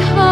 high.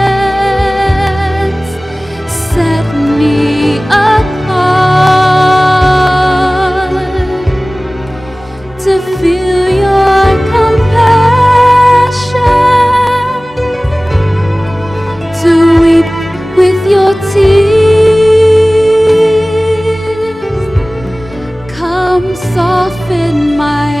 soften my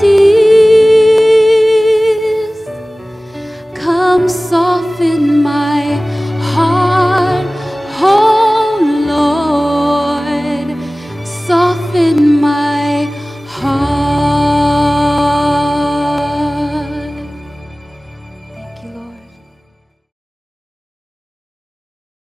tears. Come soften my